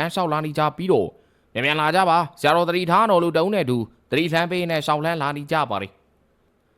လမ်းလျှောက်လာနေကြပြီးတော့မြန်မြန်လာကြပါဆရာတော်တတိထားတော်လို့တုံးနေတူတတိထမ်းပေးနဲ့ရှောင်းလန်းလာနေကြပါလေ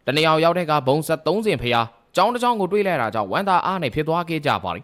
တနေရာရောက်တဲ့ကဘုံဆက်30စင်ဖျားကျောင်းတစ်ကျောင်းကိုတွေးလိုက်တာကြောင့်ဝမ်းသာအားနဲ့ဖြစ်သွားခဲ့ကြပါလေ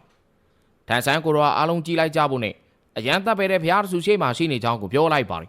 ထန်ဆန်းကိုရောအားလုံးကြည့်လိုက်ကြဖို့နဲ့အရန်တပ်ပဲတဲ့ဖျားတဆူရှိမှရှိနေကြောင်းကိုပြောလိုက်ပါလေ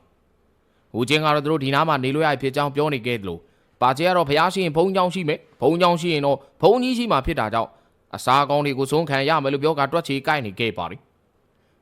ဟူချင်းကတော့သူတို့ဒီနားမှာနေလို့ရဖြစ်ကြောင်းပြောနေခဲ့တယ်လို့ပါကျဲကတော့ဖျားရှိရင်ဘုံကြောင်းရှိမယ်ဘုံကြောင်းရှိရင်တော့ဘုံကြီးရှိမှဖြစ်တာကြောင့်အစာကောင်းတွေကိုဆုံးခံရမယ်လို့ပြောကတွက်ချေကိုက်နေခဲ့ပါလေ။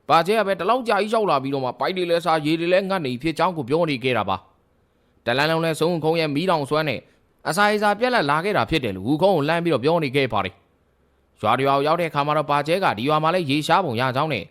ဘာကျဲကပဲတလောက်ကြာကြီးရောက်လာပြီးတော့မှပိုက်တွေလဲစားရေတွေလဲငတ်နေဖြစ်ချောင်းကိုပြောနေခဲ့တာပါ။တလန်းလုံးလဲဆုံးခုံးရဲ့မီးတောင်ဆွမ်းနဲ့အစာအစာပြက်လက်လာခဲ့တာဖြစ်တယ်လို့ဟူခုံးကိုလှမ်းပြီးတော့ပြောနေခဲ့ပါတယ်။ရွာရွာရောက်တဲ့အခါမှာတော့ဘာကျဲကဒီရွာမှာလဲရေရှားပုံရချောင်းနဲ့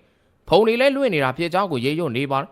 ဖုံတွေလဲလွင့်နေတာဖြစ်ချောင်းကိုရေရွတ်နေပါတယ်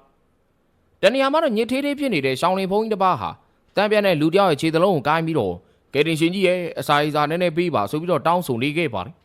။တနေရာမှာတော့ညစ်သေးသေးဖြစ်နေတဲ့ရှောင်းလင်ဖုံးကြီးတစ်ပါးဟာတန်းပြတ်တဲ့လူတယောက်ရဲ့ခြေသလုံးကိုကိုင်းပြီးတော့ကယ်တင်ရှင်ကြီးရဲ့အစာအစာနည်းနည်းပေးပါဆိုပြီးတော့တောင်းဆိုနေခဲ့ပါတယ်။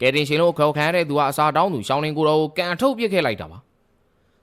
ကယ်တင်ရှင်တို့ခေါ်ခံရတဲ့သူကအစာတောင်းသူရှောင်းလင်းကိုတော်ကိုကန်ထုတ်ပစ်ခဲ့လိုက်တာပါ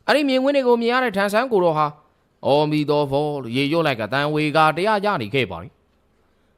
အဲ့ဒီမြင်ကွင်းတွေကိုမြင်ရတဲ့ထန်ဆန်းကိုတော်ဟာအော်မီတော်ဖောလို့ရေရွတ်လိုက်ကတန်ဝေကတရားရနေခဲ့ပါလေ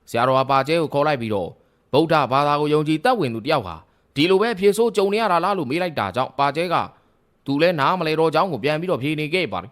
ဆရာတော်ကပါကျဲကိုခေါ်လိုက်ပြီးတော့ဗုဒ္ဓဘာသာကိုယုံကြည်တတ်ဝင်သူတယောက်ဟာဒီလိုပဲဖြေဆိုးကြုံနေရတာလားလို့မေးလိုက်တာကြောင့်ပါကျဲကသူလဲနားမလဲတော့ကြောင်းကိုပြန်ပြီးတော့ဖြေနေခဲ့ပါလေ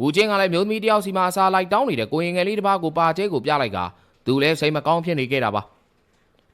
ဝူချင်းကလည်းမျိုးသမီးတယောက်စီမှာအစာလိုက်တောင်းနေတဲ့ကိုရင်ငယ်လေးတစ်ပါးကိုပါကျဲကိုပြလိုက်ကသူလဲစိတ်မကောင်းဖြစ်နေခဲ့တာပါ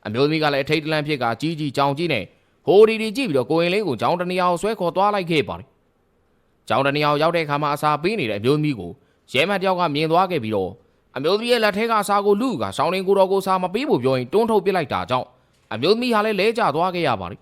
အမျိုးသမီးကလည်းအထိတ်တလန့်ဖြစ်ကကြီးကြီးကြောင်ကြီးနဲ့ဟိုဒီဒီကြည့်ပြီးတော့ကိုရင်လေးကိုကြောင်တနေရာကိုဆွဲခေါ်သွားလိုက်ခဲ့ပါတယ်။ကြောင်တနေရာကိုရောက်တဲ့အခါမှာအစာပေးနေတဲ့အမျိုးသမီးကိုရဲမတ်တယောက်ကမြင်သွားခဲ့ပြီးတော့အမျိုးသမီးရဲ့လက်ထဲကအစာကိုလူကဆောင်းလင်းကိုတော်ကိုစာမပေးဖို့ပြောရင်တွန်းထုတ်ပစ်လိုက်တာကြောင့်အမျိုးသမီးဟာလည်းလဲကျသွားခဲ့ရပါတယ်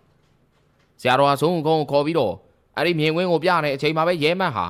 ။ဆရာတော်ကဆုံးကုန်းကိုခေါ်ပြီးတော့အဲ့ဒီမြင်ကွင်းကိုပြတဲ့အချိန်မှာပဲရဲမတ်ဟာ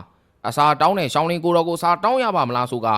အစာတောင်းတဲ့ဆောင်းလင်းကိုတော်ကိုစာတောင်းရပါမလားဆိုက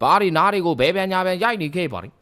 ဘားဒီနားတွေကိုဘဲပြန်ညာပြန်ရိုက်နေခဲ့ပါတယ်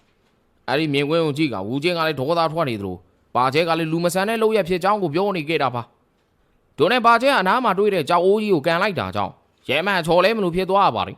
အဲ့ဒီမြင်ကွင်းကိုကြည့်ကဝူချင်းကလည်းဒေါသထွက်နေသလိုပါကျဲကလည်းလူမဆန်တဲ့လောက်ရဖြစ်ကြောင်းကိုပြောနေခဲ့တာပါဒိုနဲ့ပါကျဲကအနားမှာတွေ့တဲ့ကြောက်အိုးကြီးကိုကန်လိုက်တာကြောင့်ရဲမန်ချော်လဲမလို့ဖြစ်သွားပါလိ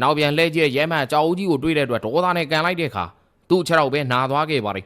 နောက်ပြန်လှည့်ကြည့်ရဲမန်ကြောက်အိုးကြီးကိုတွေ့တဲ့အတွက်ဒေါသနဲ့ကန်လိုက်တဲ့အခါသူ့ခြေထောက်ပဲနာသွားခဲ့ပါလိ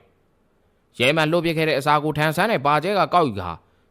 ရဲမန်လွတ်ပြစ်ခဲ့တဲ့အစာကိုထန်ဆန်းနဲ့ပါကျဲကကောက်ယူက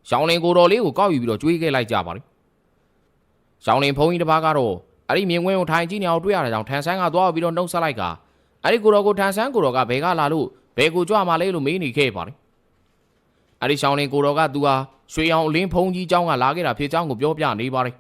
ရောင်လင်ကိုတော်လေးကိုကောက်ယူပြီးတော့ကျွေးခဲ့လိုက်ကြပါလိရောင်လင်ဖုံးကြီးတစ်ပါးကတော့အဲ့ဒီမြင်ကွင်းကိုထိုင်ကြည့်နေအောင်တွေ့ရတဲ့ကြောင့်ထန်ဆန်းကသွားပြီးတော့နှုတ်ဆက်လိုက်က အဲ့ဒီကိုတော်ကိုထန်ဆန်းကိုတော်ကဘယ်ကလာလို့ဘယ်ကိုကြွမှာလဲလို့မေးနေခဲ့ပါတယ်အဲ့ဒီရှောင်းလင်းကိုတော်ကသူဟာရွှေရောင်အလင်းဖုံကြီးเจ้าကလာခဲ့တာဖြစ်เจ้าကိုပြောပြနေပါတယ်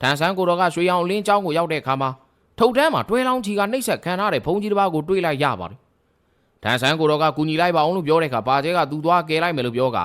ထန်ဆန်းကိုတော်ကရွှေရောင်အလင်းเจ้าကိုရောက်တဲ့အခါမှာထုတ်တန်းမှာတွဲလောင်းချီကနှိပ်ဆက်ခံထားတဲ့ဖုံကြီးတစ်ပါးကိုတွေ့လိုက်ရပါတယ်ထန်ဆန်းကိုတော်ကကူညီလိုက်ပါအောင်လို့ပြောတဲ့အခါပါကျဲကသူသွားကယ်လိုက်မယ်လို့ပြောက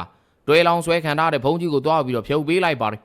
တွဲလောင်းဆွဲခံထားတဲ့ဖုံကြီးကိုသွားပြီးတော့ဖြုတ်ပေးလိုက်ပါတယ်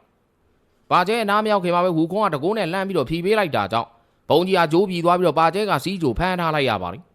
ပါကျဲအနားမရောက်ခင်မှာပဲဝူခွန်းကတကိုးနဲ့လှမ်းပြီးတော့ဖြီးပေးလိုက်တာကြောင့် ဘုံကြီးကဂျိုးပြီးသွားပြီးတော့ပါကျဲကစီးကြိုဖမ်းထားလိုက်ရပါလိမ့်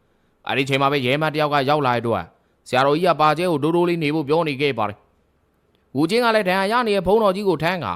။အဲဒီချိန်မှာပဲရဲမတ်တယောက်ကရောက်လာတဲ့အတွက်ဆရာတော်ကြီးကပါကျဲကိုဒိုးဒိုးလေးနေဖို့ပြောနေခဲ့ပါတယ်။ဝူချင်းကလည်းဒဏ်ရာရနေတဲ့ဘုံတော်ကြီးကိုထမ်းက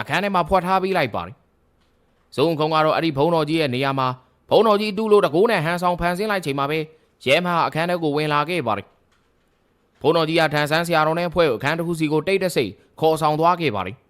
အခန်းထဲမှာဖွက်ထားပေးလိုက်ပါတယ်။ဇုံခုံကတော့အဲ့ဒီဘုံတော်ကြီးရဲ့နေရာမှာဘုံတော်ကြီးတူးလို့တကိုးနဲ့ဟန်ဆောင်ဖန်ဆင်းလိုက်ချိန်မှာပဲရဲမဟာအခန်းထဲကိုဝင်လာခဲ့ပါတယ်။ဘုံတော်ကြီးကထန်ဆန်းဆရာတော်နဲ့ဖွဲ့ကိုအခန်းတစ်ခုစီကိုတိတ်တဆိတ်ခေါ်ဆောင်သွားခဲ့ပါတယ်။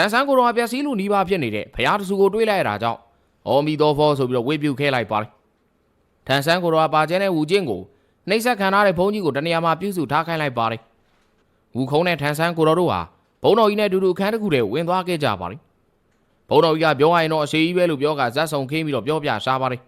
ထန်ဆန်းကိုတော်ကပျက်စီးလူနီးပါးဖြစ်နေတဲ့ဖရားတဆူကိုတွေးလိုက်ရတာကြောင့်အော်မီတော်ဖောဆိုပြီးတော့ဝေပြုတ်ခဲလိုက်ပါတယ်။ထန်ဆန်းကိုတော့ပါကျဲနဲ့ဝူချင်းကိုနှိမ့်ဆက်ခံထားတဲ့ဘုန်းကြီးကိုတနေရာမှာပြုစုထားခိုင်းလိုက်ပါတယ်။ဝူခုံးနဲ့ထန်ဆန်းကိုတော်တို့ဟာဘုံတော်ကြီးနဲ့အတူတူအခန်းတစ်ခုထဲဝင်သွားခဲ့ကြပါတယ်။ဘုံတော်ကြီးကပြောရရင်တော့အရှိကြီးပဲလို့ပြောကဇက်ဆောင်ခင်းပြီးတော့ပြောပြရှားပါတယ်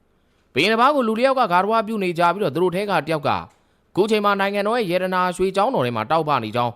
။ဘင်းတစ်ပါးကိုလူတစ်ယောက်ကဂါရဝပြုနေကြပြီးတော့သူတို့ထဲကတယောက်ကခုချိန်မှာနိုင်ငံတော်ရဲ့ရေဒနာရွှေချောင်းတော်ထဲမှာတောက်ပနေကြောင်း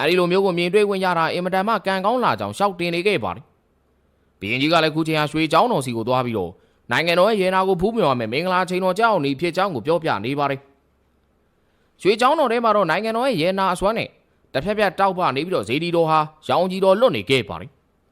အဲဒီလိုမျိုးကိုမြင်တွေ့ခွင့်ရတာအင်မတန်မှကံကောင်းလာကြောင်ရှောက်တင်နေခဲ့ပါတယ်။ဘီရင်ကြီးကလည်းခုချိန်ဟာရွှေချောင်းတော်စီကိုသွားပြီးတော့နိုင်ငံတော်ရဲ့ရေနာကိုဖူးမြော်ရမယ်မင်္ဂလာချိန်တော်ကြောင်းဤဖြစ်ကြောင်းကိုပြောပြနေပါတယ်။ရွှေချောင်းတော်ထဲမှာတော့နိုင်ငံတော်ရဲ့ရေနာအစွမ်းနဲ့တဖြက်ဖြက်တောက်ပနေပြီးတော့ဇေဒီတော်ဟာရောင်ကြီးတော်လွတ်နေခဲ့ပါတယ်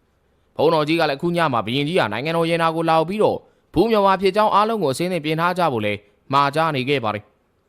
။ဘုန်းတော်ကြီးကလည်းခုညမှာဘီရင်ကြီးကနိုင်ငံတော်ရေနာကိုလာပြီးတော့ဖူးမြော်ပါဖြစ်ကြောင်းအားလုံးကိုအစင်းနဲ့ပြင်ထားကြဖို့လဲမှာကြားနေခဲ့ပါတယ်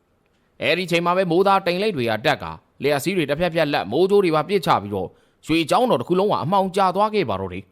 ။အဲဒီချိန်မှာပဲမိုးသားတိမ်လိပ်တွေကတက်က လျှက်စီးတွေတစ်ဖက်ဖက်လက်မိုးကြိုးတွေပါပြစ်ချပြီးတော့ရွှေချောင်းတော်တစ်ခုလုံးကအမှောင်ကျသွားခဲ့ပါတော့တယ်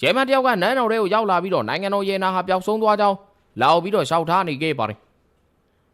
ရဲမန်တယောက်ကနန်းတော်ထဲကိုရောက်လာပြီးတော့နိုင်ငံတော်ရဲနာဟာပျောက်ဆုံးသွားကြောင်းလာပြီးတော့ရှောက်ထားနေခဲ့ပါတယ်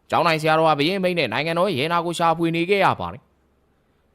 ကျောင်းနိုင်ဆရာတော်ကဘရင်မိတ်နဲ့နိုင်ငံတော်ရဲနာကိုရှာဖွေနေခဲ့ရပါတယ်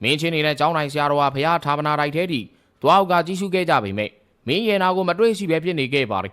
မင်းချင်းနေတဲ့ကျောင်းနိုင်ဆရာတော်ကဘုရားဌာပနာတိုက်ထဲထိသွားအောင်ကကြီးစုခဲ့ကြပေမဲ့မင်းရဲနာကိုမတွေ့ရှိပဲဖြစ်နေခဲ့ပါတယ်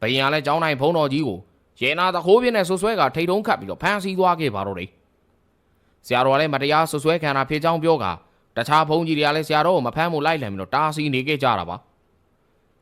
ဘရင်ကလည်းကျောင်းနိုင်ဘုံတော်ကြီးကိုရဲနာသခိုးပြင်းနဲ့ဆွဆွဲကထိတ်တုံးခတ်ပြီးတော့ဖမ်းဆီးသွားခဲ့ပါတော့တယ် ဆရာတော်ကလည်းမတရားဆွဆွဲခံတာဖြစ်ကြောင်းပြောကတခြားဘုန်းကြီးတွေကလည်းဆရာတော်ကိုမဖမ်းဖို့လိုက်လံပြီးတော့တားဆီးနေခဲ့ကြတာပါ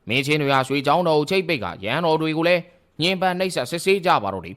မင်းချင်းတွေကရွှေချောင်းတော်ကိုချိတ်ပိတ်ကရန်တော်တွေကိုလည်းညင်ပန်းနှိပ်ဆက်စစ်ဆေးကြပါတော့တယ်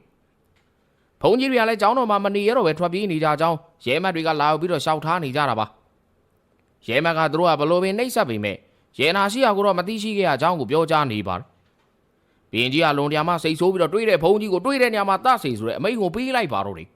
ဘုန်းကြီးတွေကလည်းကျောင်းတော်မှာမနေရတော့ပဲထွက်ပြေးနေကြကြောင်းရဲမတ်တွေကလာပြီးတော့ရှောက်ထားနေကြတာပါရဲမတ်ကသူတို့ကဘလို့ပင်နှိပ်ဆက်ပေမဲ့ရဲနာရှိရကိုတော့မသိရှိခဲ့ရကြောင်းကိုပြောကြားနေပါတယ်ဘင်းကြီးကလွန်တရားမှစိတ်ဆိုးပြီးတော့တွေးတဲ့ဘုန်းကြီးကိုတွေးတဲ့နေရာမှာတတ်စီဆိုတဲ့အမိန့်ကိုပေးလိုက်ပါတော့တယ်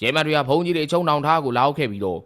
ရဲမတ်တွေကဘုန်းကြီးတွေအချုံနောင်ထားကိုလာရောက်ခဲ့ပြီးတော့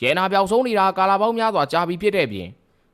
ရဲနာပြောင်ဆုံးနေတာကာလာပေါင်းများစွာကြာပြီးဖြစ်တဲ့ပြင်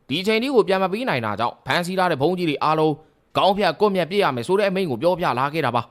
ဒီချိန်လေးကိုပြန်မပေးနိုင်တာကြောင့်ဖမ်းဆီးထားတဲ့ဘုန်းကြီးတွေအားလုံးကောင်းဖြတ်ကွတ်မြတ်ပြည့်ရမယ်ဆိုတဲ့အမိန့်ကိုပြောပြလာခဲ့တာပါ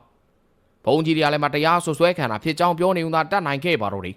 ဘုန်းကြီးတွေကလည်းမတရားဆွဆွဲခံတာဖြစ်ကြောင်းပြောနေုံသာတတ်နိုင်ခဲ့ပါတော့တယ်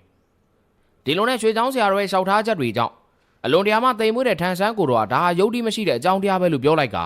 ဒီလိုနဲ့ရွှေချောင်းဆရာတော်ရဲ့ရှောက်ထားချက်တွေကြောင့်အလွန်တရာမှတိမ်မွေးတဲ့ထန်ဆန်းကိုတော့ဒါဟာယုတ်တိမရှိတဲ့အကြောင်းတရားပဲလို့ပြောလိုက်က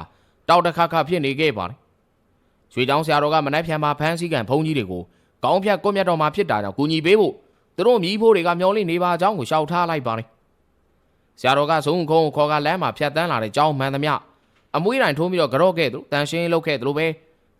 တောက်တခါခါဖြစ်နေခဲ့ပါတယ်ရွှေချောင်းဆရာတော်ကမနှက်ဖြန်မှာဖမ်းဆီးခံဘုန်းကြီးတွေကို ကောင်းဖြတ်ကွတ်မြတ်တော်မှာဖြစ်တာကြောင့်ကူညီပေးဖို့သူတို့မြည်ဖို့တွေကမျောလင့်နေပါကြောင်းကိုရှောက်ထားလိုက်ပါတယ်ဆရာတော်ကဇုံခုံခေါ်ကလမ်းမှာဖြတ်တန်းလာတဲ့ကြောင်းမှန်သမျှအမွေးတိုင်ထိုးပြီးတော့ကြော့ခဲ့သူတန်ရှင်းလုပ်ခဲ့သူလိုပဲ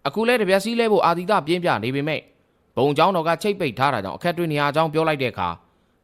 အခုလဲတပြက်စီးလဲဖို့အာသီတပြင်းပြနေပေမဲ့ဘုံเจ้าတော်ကချိတ်ပိတ်ထားတာကြောင့်အခက်တွေ့နေရကြောင်းပြောလိုက်တဲ့အခါ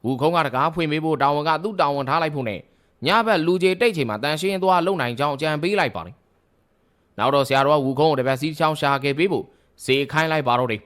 ဝူခုံးကတကားဖွင့်ပေးဖို့တာဝန်ကသူ့တာဝန်ထားလိုက်ဖို့နဲ့ညဘက်လူကြီးတိတ်ချိန်မှာတန်ရှင်းသွားလုံနိုင်ကြောင်းအကြံပေးလိုက်ပါတယ်နောက်တော့ဆရာတော်ကဝူခုံးကိုတပြက်စီးချောင်းရှာခဲ့ပေးဖို့ဈေးခိုင်းလိုက်ပါတော့တယ်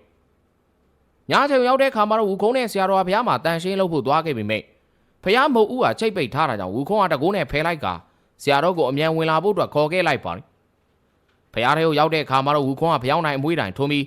ညချိန်ရောက်တဲ့ခါမှာတော့ဝူခုံးနဲ့ဆရာတော်ကဘုရားမှာတန်ရှင်းလုပ်ဖို့သွားခဲ့ပေမဲ့ဖះမဟုတ်ဦးဟာချိတ်ပိတ်ထားတာကြောင့်ဝူခုံးကတကိုးနဲ့ဖယ်လိုက်ကဆရာတော်ကိုအမြန်ဝင်လာဖို့အတွက်ခေါ်ခဲ့လိုက်ပါတယ်ဖះထဲကိုရောက်တဲ့အခါမှာတော့ဝူခုံးကဖျောင်းနိုင်အမွေးတိုင်ထုံးပြီး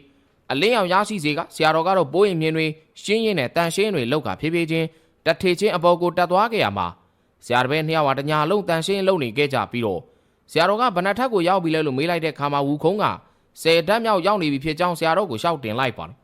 အလင်းအောင်ရရှိစေကဆရာတော်ကတော့ပိုးရင်မြင်တွေရှင်းရင်နဲ့တန်ရှင်းတွေလောက်ကဖြည်းဖြည်းချင်းတထေချင်းအပေါ်ကိုတက်သွားခဲ့ရမှာဆရာတော်ပဲနှစ်ယောက်ကတညာလုံးတန်ရှင်းလုံနေခဲ့ကြပြီးတော့ဆရာတော်ကဗနတ်ထက်ကိုရောက်ပြီလဲလို့မေးလိုက်တဲ့ခါမှာဝူခုံးကဆယ်တန်းမြောက်ရောက်နေပြီဖြစ်ကြောင်းဆရာတော်ကိုရှောက်တင်လိုက်ပါတယ်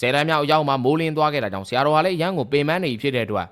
ဆယ်တန်းမြောက်ရောက်မှမိုးလင်းသွားခဲ့တာကြောင့်ဆရာတော်ကလည်းရန်ကိုပင်ပန်းနေဖြစ်တဲ့အတွက်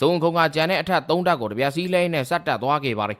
ဇုံခုံကကြံတဲ့အထက်သုံးတက်ကိုတပြက်စီးလဲနဲ့ဆက်တက်သွားခဲ့ပါတယ်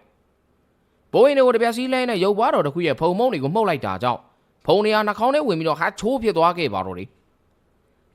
ဘိုးရင်တွေကိုတပြက်စီးလဲနဲ့ရုပ်ပွားတော်တစ်ခုရဲ့ဖုံမုံတွေကိုမှုတ်လိုက်တာကြောင့်ဖုံနေရာနှာခေါင်းထဲဝင်ပြီးတော့ဟာချိုးဖြစ်သွားခဲ့ပါတော့တယ်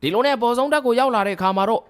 ဒီလိုနဲ့ပေါ်ဆုံးတက်ကိုရောက်လာတဲ့အခါမှာတော့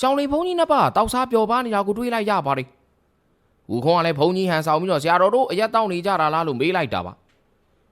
ရှောင်းလီဘုံကြီးနှစ်ပါးတောက်စားပျော်ပါနေတာကိုတွေးလိုက်ရပါတယ်ဝူခုံးကလည်းဘုံကြီးဟန်ဆောင်ပြီးတော့ဆရာတော်တို့အရက်တောင်းနေကြတာလားလို့မေးလိုက်တာပါ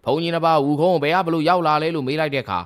ဘုံကြီးနှစ်ပါးဝူခုံးကိုဘယ်ကဘလို့ရောက်လာလဲလို့မေးလိုက်တဲ့အခါ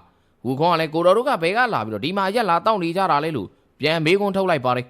ဝူခုံးကလည်းကိုတော်တို့ကဘယ်ကလာပြီးတော့ဒီမှာရက်လာတောင်းနေကြတာလဲလို့ပြန်မေးခွန်းထုတ်လိုက်ပါတယ်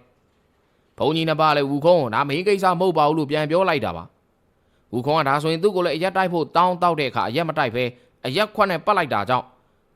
ဘုံကြီးနှစ်ပါးလည်းဝူခုံးကိုဒါမင်းကိစ္စမဟုတ်ပါဘူးလို့ပြန်ပြောလိုက်တာပါဝူခုံးကဒါဆိုရင်သူ့ကိုလည်းအရက်တိုက်ဖို့တောင်းတောက်တဲ့အခါအရက်မတိုက်ပဲအရက်ခွက်နဲ့ပတ်လိုက်တာကြောင့်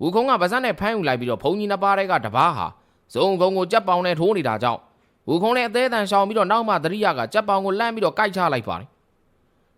ဝူခုံးကဗဇက်နဲ့ဖမ်းယူလိုက်ပြီးတော့ဘုံကြီးနှစ်ပါးတွေကတပားဟာဇုံကုံကိုကြက်ပေါင်နဲ့ထိုးနေတာကြောင့်ဝူခုံးလည်းအသေးအတန်ရှောင်ပြီးတော့နောက်မှသတိရကကြက်ပေါင်ကိုလှမ်းပြီးတော့ကိုက်ချလိုက်ပါတယ်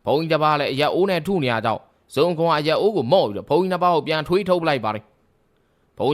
ဘုံကြီးတစ်ပါးလည်းအရက်အိုးနဲ့ထုနေရကြောင့်ဇုံကုံကအရက်အိုးကိုမော့ပြီးတော့ဘုံကြီးနှစ်ပါးကိုပြန်ထွေးထုတ်လိုက်ပါတယ်ဘုံ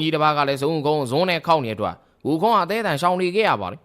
ကြီးတစ်ပါးကလည်းဇုံကုံဇွန်းနဲ့ခောက်နေတဲ့အတွက်ဝူခုံးကအသေးအတန်ရှောင်နေခဲ့ရပါတယ်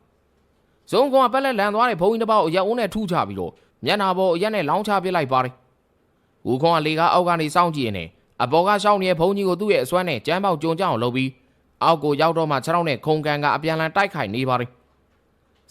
ဇုံကုံကပက်လက်လန်သွားတဲ့ဘုံကြီးတစ်ပါးကိုအရက်အိုးနဲ့ထုချပြီးတော့မျက်နာပေါ်အရက်နဲ့လောင်းချပစ်လိုက်ပါတယ်ဝူခုံးကလေကားအောက်ကနေစောင့်ကြည့်နေတယ်အပေါ်ကရှောင်းနေတဲ့ဘုံကြီးကိုသူ့ရဲ့အစွမ်းနဲ့ကြမ်းပေါက်ကြုံကြအောင်လုပ်ပြီးအောက်ကိုရောက်တော့မှခြေထောက်နဲ့ခုံကန်ကအပြန်လန်တိုက်ခိုက်နေပါတယ်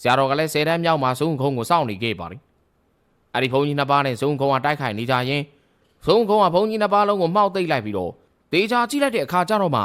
ဆရာတော်ကလည်းဆယ်တန်းမြောက်မှာဇုံခုံကိုစောင့်နေခဲ့ပါတယ်အဲ့ဒီဘုံကြီးနှစ်ပါးနဲ့ဇုံခုံကတိုက်ခိုက်နေကြရင်ဇုံခုံကဘုံကြီးနှစ်ပါးလုံးကိုမှောက်သိမ့်လိုက်ပြီးတော့တေချာကြည့်လိုက်တဲ့အခါကျတော့မှ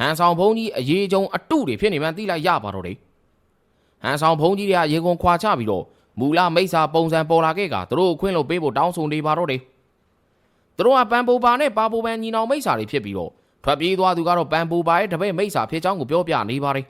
ဟန်ဆောင်ဘုံကြီးအရေးကြုံအတုတွေဖြစ်နေမှန်းသိလိုက်ရပါတော့တယ်ဟန်ဆောင်ဘုံကြီးတွေကရေကုန်ခွာချပြီးတော့မူလမိစ္ဆာပုံစံပေါ်လာခဲ့ကသူတို့ခွင့်လို့ပေးဖို့တောင်းဆိုနေပါတော့တယ်သူတို့ကပန်ပူပါနဲ့ပါပူပန်ညီနောင်မိစ္ဆာတွေဖြစ်ပြီးတော့ထွက်ပြေးသွားသူကတော့ပန်ပူပါရဲ့တပည့်မိစ္ဆာဖြစ်ကြောင်းကိုပြောပြနေပါတယ်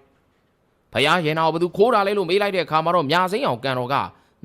ဖယားရင်တော်ဘသူခိုးတာလဲလို့မေးလိုက်တဲ့အခါမှာတော့မြာစိမ့်အောင်ကန်တော်က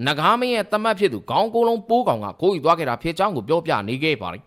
နဂါမင်းရဲ့တမတ်ဖြစ်သူခေါင်းကိုလုံးပိုးကောင်ကခိုးယူသွားခဲ့တာဖြစ်ကြောင်းကိုပြောပြနေခဲ့ပါတယ်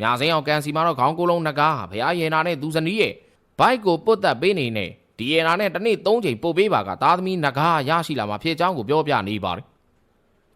မြာစိမ့်အောင်ကန်စီမှာတော့ခေါင်းကိုလုံးနဂါဟာဖယားရင်တော်နဲ့သူဇနီးရဲ့ဘိုက်ကိုပုတ်တက်ပေးနေနဲ့ဒီရင်တော်နဲ့တစ်နေ့၃ချိန်ပုတ်ပေးပါကသားသမီးနဂါရရှိလာမှာဖြစ်ကြောင်းကိုပြောပြနေပါတယ်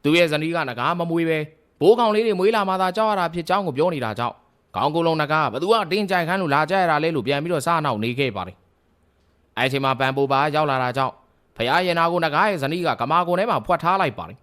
သူရဲ့ဇနီးကနဂါမမွေးပဲဘိုးကောင်လေးတွေမွေးလာမှသာကြောက်ရတာဖြစ်ကြောင်းကိုပြောနေတာကြောင့်ခေါင်းကိုလုံးနဂါဘသူကတင်းကြိုင်ခန်းလို့လာကြရတာလဲလို့ပြန်ပြီးတော့စားနောက်နေခဲ့ပါတယ်အဲအချိန်မှာပန်ပူပါရောက်လာတာကြောင့်ဖယားရင်နာကိုနဂါရဲ့ဇနီးကကမာကုံထဲမှာဖွက်ထားလိုက်ပါတယ်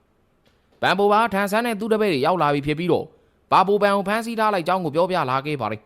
ပန်ပူပါထန်ဆန်းတဲ့သူတပည့်တွေရောက်လာပြီဖြစ်ပြီးတော့ ပါပူပန်ကိုဖမ်းဆီးထားလိုက်ကြောင်းကိုပြောပြလာခဲ့ပါတယ်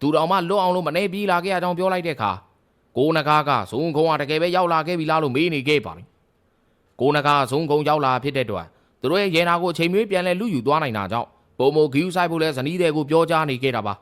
သူတော်မှလွတ်အောင်လို့မနေပြေးလာခဲ့ရကြောင်းပြောလိုက်တဲ့အခါကိုနဂါကဇုံခုံကတကယ်ပဲရောက်လာခဲ့ပြီလားလို့မေးနေခဲ့ပါတယ်ကိုနဂါဇုံခုံရောက်လာဖြစ်တဲ့အတွက်သူတို့ရဲ့ရေနာကိုအချိန်မွေးပြန်လဲလူယူသွားနိုင်တာကြောင့်ပုံမဂီယူဆိုင်ဖို့လဲဇနီးတဲ့ကိုပြောကြားနေခဲ့တာပါ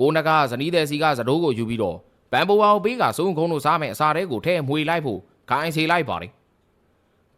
ကိုနဂါဇနီးတဲ့စီကဇတိုးကိုယူပြီးတော့ပန်ပိုဝါကိုပေးကဇုံခုံတို့စားမယ်အစာတဲကိုထဲမွေလိုက်ဖို့ခိုင်းစေလိုက်ပါတယ်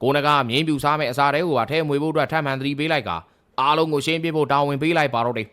ကိုနဂါမြင်းပြူစားမယ်အစာတဲကိုကထဲမွေဖို့အတွက်ထပ်မံသတိပေးလိုက်က အားလုံးကိုရှင်းပြဖို့တာဝန်ပေးလိုက်ပါတော့တယ်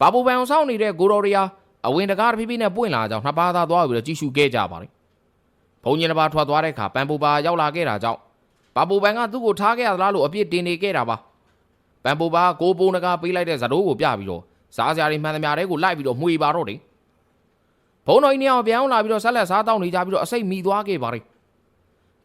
ဘာပူပန်အောင်စောင့်နေတဲ့ကိုတော်ရီယာအဝင်တကားတစ်ဖြည်းဖြည်းနဲ့ပွင့်လာကြောင်းနှစ်ပါးသားသွားပြီးတော့ကြည့်ရှုခဲ့ကြပါတယ်ဘုံကြီးတစ်ပါးထွက်သွားတဲ့အခါပန်ပူပါရောက်လာခဲ့တာကြောင့်ဘာပူပန်ကသူ့ကိုထားခဲ့ရသလားလို့အပြစ်တင်နေခဲ့တာပါပန်ပူပါကိုပုံတကားပေးလိုက်တဲ့ဇတိုးကိုပြပြီးတော့စားစရာတွေမှန်သမျှတွေကိုလိုက်ပြီးတော့မှွေပါတော့တယ်ဘုံတော်ကြီးနေအောင်ပြန်အောင်လာပြီးတော့ဆက်လက်စားတောင်းနေကြပြီးတော့အစိတ်မိသွားခဲ့ပါတယ်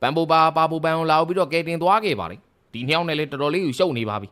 ပန်ပူပါပါပူပန်ကိုလာပြီးတော့ကဲတင်သွားခဲ့ပါတယ်ဒီနှစ်ယောက်နဲ့လည်းတော်တော်လေးကိုရှုပ်နေပါပြီ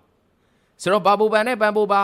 ဆိုတော့ပါပူပန်နဲ့ပန်ပူပါ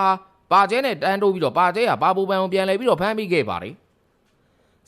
ပါကျဲနဲ့တန်းတိုးပြီးတော့ပါကျဲကပါပူပန်ကိုပြန်လဲပြီးတော့ဖမ်းမိခဲ့ပါတယ်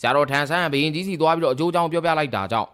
ဆရာတော်ထန်ဆန်းကဘရင်ကြီးစီသွားပြီးတော့အကျိုးကြောင့်ပြောပြလိုက်တာကြောင့်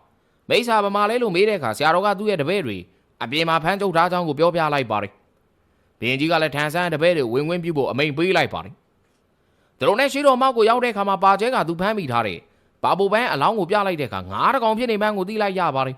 မိစ္ဆာဗမာလဲလို့မေးတဲ့အခါဆရာတော်ကသူ့ရဲ့တပည့်တွေအပြင်မှာဖမ်းချုပ်ထားကြောင်းကိုပြောပြလိုက်ပါတယ်ဘရင်ကြီးကလည်းထန်ဆန်းတပည့်တွေဝင်ဝင်ပြုဖို့အမိန်ပေးလိုက်ပါတယ်သူတို့နဲ့ရှိတော်မောက်ကိုရောက်တဲ့အခါမှာပါကျဲကသူဖမ်းမိထားတဲ့ပါပူပန်အလောင်းကိုပြလိုက်တဲ့အခါငါးတကောင်ဖြစ်နေမှန်းကိုသိလိုက်ရပါတယ်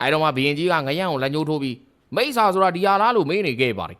အဲတော့မှဘရင်ကြီးကငရံကိုလက်ညှိုးထိုးပြီးမိစ္ဆာဆိုတာဒီဟာလားလို့မေးနေခဲ့ပါတယ်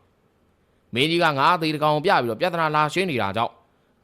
မင်းကြီးကငါးသေးတကောင်ပြပြီးတော့ပြဿနာလာရှင်းနေတာကြောင့်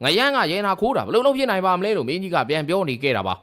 ငရမ်းကရဲနာခိုးတာဘယ်လိုလုပ်ဖြစ်နိုင်ပါမလဲလို့မင်းကြီးကပြန်ပြောနေခဲ့တာပါ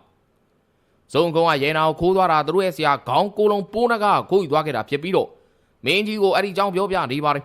ဇုံကုန်းကရဲနာကိုခိုးသွားတာသူတို့ရဲ့ဆရာခေါင်းကိုလုံးပိုးနကခိုးယူသွားခဲ့တာဖြစ်ပြီးတော့မင်းကြီးကိုအဲ့ဒီကြောင့်ပြောပြနေပါတယ်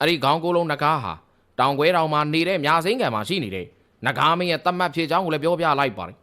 အဲ့ဒီခေါင်းကိုလုံးနဂါဟာတောင်ခွဲတောင်မှာနေတဲ့မြာစိမ့်ကံမှာရှိနေတဲ့နဂါမင်းရဲ့တတ်မှတ်ဖြစ်ကြောင်းကိုလည်းပြောပြလိုက်ပါတယ်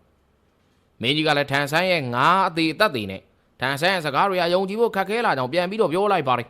မင်းကြီးကလည်းထန်ဆန်းရဲ့ငါးအသေးအသက်တွေနဲ့ထန်ဆန်းရဲ့စကားတွေကယုံကြည်ဖို့ခက်ခဲလာကြောင်းပြန်ပြီးတော့ပြောလိုက်ပါတယ်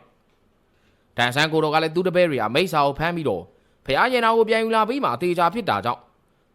တန်ဆန်းကိုတော်ကလည်းသူ့တပည့်တွေကမိစ္ဆာကိုဖမ်းပြီးတော့ဖះရင်နာကိုပြန်ယူလာပြီးမှအသေးချာဖြစ်တာကြောင့်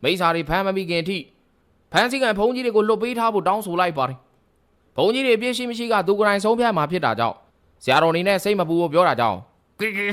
မိစ္ဆာတွေဖမ်းမပြီးခင်အထိဖမ်းဆီးကန်ဘုံကြီးတွေကိုလွတ်ပေးထားဖို့တောင်းဆိုလိုက်ပါတယ်ဘုံကြီးတွေပြည့်ရှိမရှိကသူကိုယ်တိုင်ဆုံးဖြတ်မှာဖြစ်တာကြောင့်ဆရာတော်နေနဲ့စိတ်မပူဖို့ပြောတာကြောင့်ကီကီ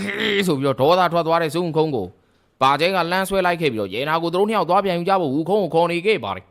ဆိုပြီးတော့ဒေါသထွက်သွားတဲ့ဇုံခုံးကိုပါကျဲကလမ်းဆွဲလိုက်ခဲ့ပြီးတော့ရေနာကိုသူတို့နှစ်ယောက်သွားပြန်ယူကြဖို့ဝူခုံးကိုခေါ်နေခဲ့ပါတယ်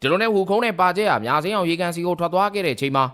ဒီလိုနဲ့ဝူခုံးနဲ့ပါကျဲကမြာစင်းအောင်ရေကန်စီကိုထွက်သွားခဲ့တဲ့ချိန်မှာ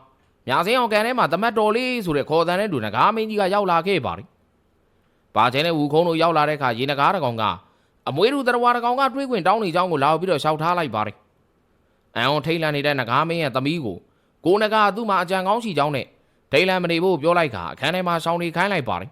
။ညာစင်းအောင်ကန်ထဲမှာတမတ်တော်လေးဆိုတဲ့ခေါ်တန်တဲ့လူနဂါမင်းကြီးကရောက်လာခဲ့ပါတယ်။ဘာချင်းနဲ့ဝူခုံးတို့ရောက်လာတဲ့အခါရေနဂါတကောင်ကအမွေးသူတရဝါတကောင်ကတွေးခွင်တောင်းနေကြောင်းကိုလာပြီးတော့ရှောက်ထားလိုက်ပါတယ်။အံအောင်ထိတ်လန့်နေတဲ့နဂါမင်းရဲ့သမီးကိုကိုနဂါသူ့မှာအကြံကောင်းရှိကြောင်းနဲ့ထိတ်လန့်မနေဖို့ပြောလိုက်ခါအခန်းထဲမှာရှောင်းနေခိုင်းလိုက်ပါတယ်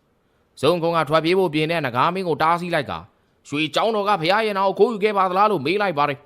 ။ဇုံကုံကထွက်ပြေးဖို့ပြင်တဲ့နဂါမင်းကိုတားဆီးလိုက်ခါရွှေကျောင်းတော်ကဖရားရင်တော်ကိုခိုးယူခဲ့ပါသလားလို့မေးလိုက်ပါတယ်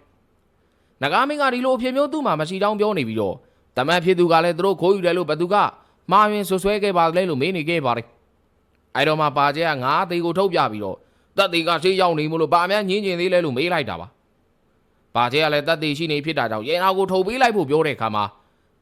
။နဂါမင်းကဒီလိုအဖြစ်မျိုးသူ့မှာမရှိကြောင်းပြောနေပြီးတော့ တမန်ဖြစ်သူကလည်းသူတို့ခိုးယူတယ်လို့ဘသူကမှားယွင်းဆွဆွဲခဲ့ပါလဲလို့မေးနေခဲ့ပါတယ်။အဲတော့မှပါကျဲကငါးသေးကိုထုတ်ပြပြီးတော့တက်သေးကရှေးရောက်နေမလို့ပါအများညင်းကျင်သေးလဲလို့မေးလိုက်တာပါ။ပါကျဲကလည်းတက်သေးရှိနေဖြစ်တာကြောင့်ရဲနာကိုထုတ်ပေးလိုက်ဖို့ပြောတဲ့အခါမှာ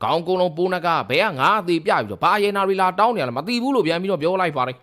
ခေါင်းကုန်းလုံးပိုးနကဘဲကငါးသေးပြပြီးတော့ဘာရဲနာရီလာတောင်းနေရလဲမသိဘူးလို့ပြန်ပြီးတော့ပြောလိုက်ပါတယ်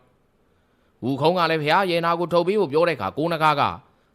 ။ဝူခုံးကလည်းဖះရဲနာကိုထုတ်ပေးဖို့ပြောတဲ့အခါကိုနကက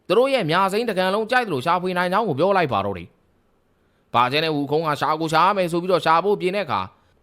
သူတို့ရဲ့မြာစိမ့်တကန်လုံးကြိုက်တယ်လို့ရှာဖွေနိုင်ကြောင်းကိုပြောလိုက်ပါတော့တယ်။ ဘာကျဲနဲ့ဝူခုံးကရှာကိုရှာမယ်ဆိုပြီးတော့ရှာဖို့ပြင်တဲ့အခါ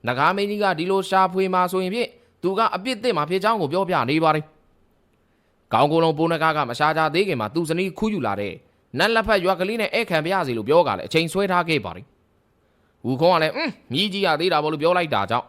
နဂါမင်းကြီးကဒီလိုရှာဖွေမှာဆိုရင်ဖြင့်သူကအပြစ်တင်မှာဖြစ်ကြောင်းကိုပြောပြနေပါတယ်။ကောင်းကိုယ်လုံးပိုးနဂါကမရှာကြသေးခင်မှာသူ့ဇနီးခူးယူလာတဲ့နတ်လက်ဖက်ရွက်ကလေးနဲ့ဧခံပြရစီလို့ပြောကြတယ်အချိန်ဆွဲထားခဲ့ပါတယ်။ဝူခုံးကလည်းအင်းမြည်ကြီးရသေးတာပေါ့လို့ပြောလိုက်တာကြောင့်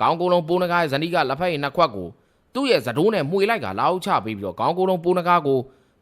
ကောင်းကိုယ်လုံးပိုးနဂါရဲ့ဇနီးကလက်ဖက်ရဲ့နှစ်ခွက်ကိုသူ့ရဲ့ဇဒိုးနဲ့မှွေလိုက်ကလာအောင်ချပေးပြီးတော့ကောင်းကိုယ်လုံးပိုးနဂါကို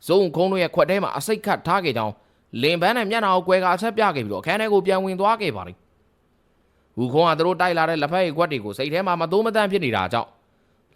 ဇုံခုံးတို့ရဲ့ခွက်ထဲမှာအစိတ်ခတ်ထားခဲ့ကြောင်း လင်ပန်းနဲ့မျက်နှာကိုကွယ်ကအဆက်ပြခဲ့ပြီးတော့အခန်းထဲကိုပြန်ဝင်သွားခဲ့ပါတယ်။ဝူခုံးကသူတို့တိုက်လာတဲ့လက်ဖက်ရည်ခွက်တွေကိုစိတ်ထဲမှာမသိုးမတန့်ဖြစ်နေတာကြောင့်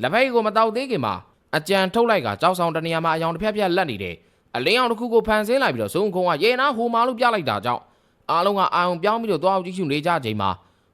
လက်ဖက်ရည်ကိုမတောက်သေးခင်မှာအကြံထုတ်လိုက်ကကြောက်ဆောင်တနေရာမှာအယောင်တစ်ဖြတ်ဖြတ်လက်နေတဲ့အလင်းအောင်တစ်ခုကိုဖန်ဆင်းလိုက်ပြီးတော့ဇုံခုံးကရေနာဟိုမာလို့ပြလိုက်တာကြောင့်အားလုံးကအာရုံပြောင်းပြီးတော့သွားအောင်ကြည့်ရှုနေကြချိန်မှာ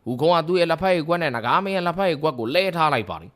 ဝူခုံးကသူ့ရဲ့လက်ဖက်ရည်ခွက်နဲ့ငကားမင်းရဲ့လက်ဖက်ရည်ခွက်ကိုလဲထားလိုက်ပါတယ်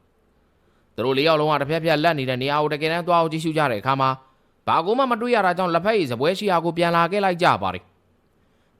။သူတို့လေးယောက်လုံးကတစ်ဖြတ်ဖြတ်လက်နေတဲ့နေရာကိုတကယ်တမ်းသွားအောင်ကြည့်ရှုကြတဲ့အခါမှာ ဘာကူမှမတွေ့ရတာကြောင့်လက်ဖက်ရည်စပွဲရှိရာကိုပြန်လာခဲ့လိုက်ကြပါတယ်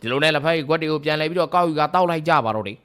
ဒီလိုနဲ့လက်ဖက်ရည်ခွက်တွေကိုပြန်လဲပြီးတော့ကောက်ယူကတောက်လိုက်ကြပါတော့တယ်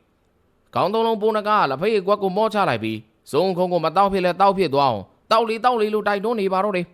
ခေါင်းသုံးလုံးပုံနကလက်ဖက်ရည်ခွက်ကိုမော့ချလိုက်ပြီးဇုံခုံကိုမတောက်ဖြစ်လဲတောက်ဖြစ်သွားအောင်တောက်လေးတောက်လေးလို့တိုက်တွန်းနေပါတော့တယ်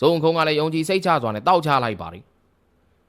ဇုံခုံကလည်းယုံကြည်စိတ်ချစွာနဲ့တောက်ချလိုက်ပါတယ်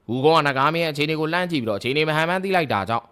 ဟူကောင်ကနဂါမင်းရဲ့အခြေအနေကိုလှမ်းကြည့်ပြီးတော့အခြေအနေမဟန်မှန်းသိလိုက်တာကြောင့်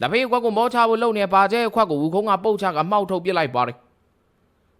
လက်ဖက်ရည်ခွက်ကိုမော့ချဖို့လုပ်နေပါကျဲခွက်ကိုဟူခုံကပုတ်ချကမှောက်ထုတ်ပစ်လိုက်ပါတယ်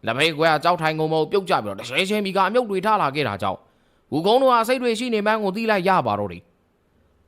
လက်ဖေးကွဲကကြောက်ထိုင်ကုန်မပြုတ်ကြပြီးတော့တရှဲရှဲမီကအမြုပ်တွေထားလာခဲ့တာကြောင့်ဝူကုန်းတို့ဟာစိတ်တွေရှိနေမှန်းကိုသိလိုက်ရပါတော့တယ်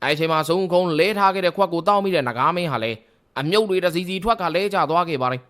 အဲအချိန်မှာဆုံးကုန်းလဲထားခဲ့တဲ့ခွက်ကိုတောက်မိတဲ့နဂါမင်းဟာလည်းအမြုပ်တွေတစီစီထွက်ကလဲကျသွားခဲ့ပါတယ်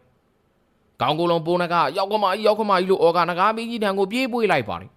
ကောင်းကိုယ်လုံးပိုးနကရောက်ကမကြီးရောက်ကမကြီးလို့အော်ကနဂါမင်းကြီးတံကိုပြေးပွေးလိုက်ပါတယ်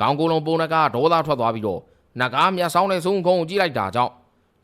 ကောင်းကိုယ်လုံးပိုးနကဒေါသထွက်သွားပြီးတော့နဂါးမျက်စောင်းနဲ့ဆုံးခုံကိုကြည့်လိုက်တာကြောင့်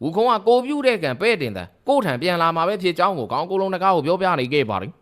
ဝူခုံကကိုပြူးတဲ့ကံပဲ့တင်တယ်ကိုထံပြန်လာမှာပဲဖြစ်ကြောင်းကိုခေါင်းကိုလုံးနဂါးကိုပြောပြနေခဲ့ပါတယ်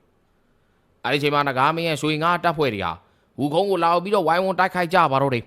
အဲဒီချိန်မှာနဂါးမင်းရဲ့ရွှေငါးတပ်ဖွဲ့တွေဟာဝူခုံကိုလာပြီးတော့ဝိုင်းဝန်းတိုက်ခိုက်ကြပါတော့တယ်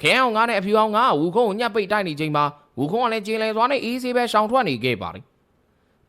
ခဲအောင်ငါနဲ့အဖြူအောင်ငါကဝူခုံကိုညှပ်ပိတ်တိုက်နေချိန်မှာဝူခုံကလည်းကျင်းလဲသွားနဲ့အေးဆေးပဲရှောင်ထွက်နေခဲ့ပါတယ်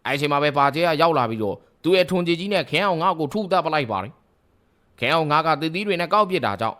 အဲဒီချိန်မှာပဲပါကျဲကရောက်လာပြီးတော့သူ့ရဲ့ထွန်ကြီးကြီးနဲ့ခဲအောင်ငါကိုထုတပ်ပလိုက်ပါတယ်ခဲအောင်ငါကတည်တည်တွေနဲ့ကောက်ပစ်တာကြောင့်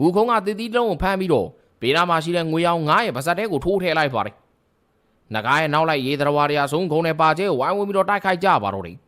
ဝူခုံးကတည်တည်လုံးကိုဖမ်းပြီးတော့ဘေးနားမှာရှိတဲ့ငွေရောင်ငားရဲ့ပါဇက်တဲကိုထိုးထည့်လိုက်ပါတယ်။နဂါးရဲ့နောက်လိုက်ရေတရဝါရီအဆုံးခုံနဲ့ပါကျဲကိုဝိုင်းဝန်းပြီးတော့တိုက်ခိုက်ကြပါတော့တယ်။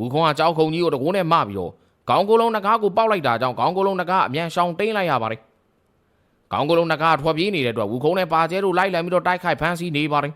ဝူခုံးကကြောက်ခုံကြီးကိုတကိုးနဲ့မပြီးတော့ခေါင်းကိုလုံးနဂါးကိုပေါက်လိုက်တာကြောင့်ခေါင်းကိုလုံးနဂါးအမြန်ရှောင်တိန်လိုက်ရပါတယ်။ခေါင်းကိုလုံးနဂါးထွက်ပြေးနေတဲ့အတွက်ဝူခုံးနဲ့ပါကျဲတို့လိုက်လံပြီးတော့တိုက်ခိုက်ဖမ်းဆီးနေပါတယ်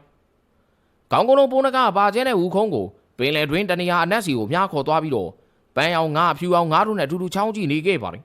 ။ခေါင်းကိုလုံးပိုးနဂါးပါကျဲနဲ့ဝူခုံးကိုပင်လယ်တွင်းတနေရာအနက်စီကိုမြားခေါ်သွားပြီးတော့ပန်းအောင်ငါးအဖြူအောင်ငါးတို့နဲ့အတူတူချောင်းကြည့်နေခဲ့ပါတယ်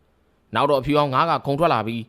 ။နောက်တော့အဖြူအောင်ငါးကခုံထွက်လာပြီး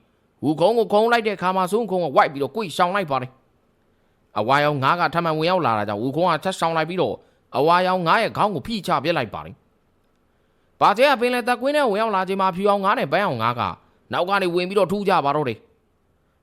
ဝူခုံးကိုခုံလိုက်တဲ့ခါမှာဆုံးခုံကဝိုက်ပြီးတော့ကိုိရှောင်လိုက်ပါတယ်အဝါရောင်ငါးကထပ်မံဝင်ရောက်လာတာကြောင့်ဝူခုံးကချက်ရှောင်လိုက်ပြီးတော့ အဝါရောင်ငါးရဲ့ခေါင်းကိုဖိချပြစ်လိုက်ပါတယ်ပါကျဲကပင်လယ်တက်ကွင်းနဲ့ဝင်ရောက်လာချိန်မှာဖြူအောင်ငါးနဲ့ပန်းအောင်ငါးကနောက်ကနေဝင်ပြီးတော့ထူးကြပါတော့တယ်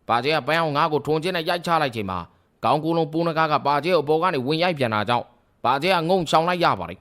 ပါကျဲကပန်းအောင်ငါးကိုထွန်ကျင်းနဲ့ရိုက်ချလိုက်ချိန်မှာခေါင်းကိုယ်လုံးပိုးနဂါကပါကျဲကိုအပေါ်ကနေဝင်ရိုက်ပြန်တာကြောင့်ပါကျဲကငုံရှောင်လိုက်ရပါတယ်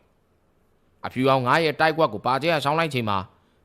အဖြူအောင်ငါးရဲ့တိုက်ကွက်ကိုပါကျဲကရှောင်လိုက်ချိန်မှာ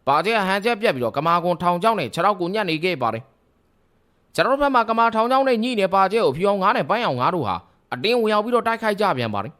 ပါကျဲဟန်ချက်ပြက်ပြီးတော့ကမာကွန်ထောင်ချောင်းနဲ့ခြေထောက်ကိုညှက်နေခဲ့ပါတယ်ကျွန်တော်တို့ဘက်မှာကမာထောင်ချောင်းနဲ့ညှိနေပါကျဲကိုဖြူအောင်ငါးနဲ့ပန်းအောင်ငါးတို့ဟာအတင်းဝင်ရောက်ပြီးတော့တိုက်ခိုက်ကြပြန်ပါတယ်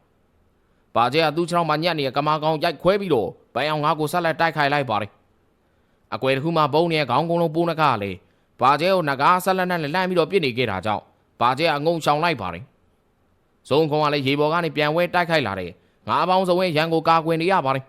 ပါကျဲကသူ့ခြေထောက်မှာညှက်နေတဲ့ကမာကောင်ရိုက်ခွဲပြီးတော့ပန်းအောင်ငါးကိုဆက်လက်တိုက်ခိုက်လိုက်ပါတယ်အကွယ်တစ်ခုမှဘုံနေတဲ့ခေါင်းကုန်းလုံးပိုးနကကလည်းပါကျဲကိုနဂါဆက်လက်နဲ့လှမ်းပြီးတော့ပြစ်နေခဲ့တာကြောင့်ပါကျဲအငုံချောင်လိုက်ပါတယ်ဇုံကုန်းကလည်းရေပေါ်ကနေပြန်ဝဲတိုက်ခိုက်လာတဲ့ငါးပေါင်းစုံရဲ့ရန်ကိုကာကွယ်နေရပါတယ်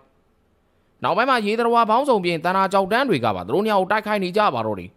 နောက်ပိုင်းမှာရေတရဝါဘောင်းဆောင်ပြင်တနာကြောက်တန်းတွေကပါသူတို့ညောင်တိုက်ခိုက်နေကြပါတော့တယ်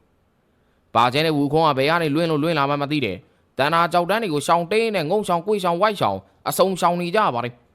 ။ပါကျဲနဲ့ဝူခွန်ကဘယ်ကနေလွင့်လို့လွင့်လာမှမသိတယ်။တနာကြောက်တန်းတွေကိုရှောင်တင်းနဲ့ငုံရှောင်ကိုရှောင်ဝိုက်ရှောင်အစုံရှောင်နေကြပါတယ်။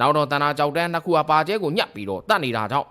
နောက်တော့တနာကြောက်တန်းနှစ်ခုကပါကျဲကိုညှပ်ပြီးတော့တတ်နေတာကြောင့်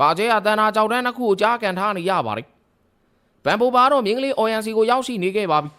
ပါကျဲကတနာကြောက်တန်းနှစ်ခုကိုကြားကန်ထားနေရပါတယ်။ဘန်ပူပါတော့မြင်းကလေးအော်ယန်စီကိုရောက်ရှိနေခဲ့ပါပြီ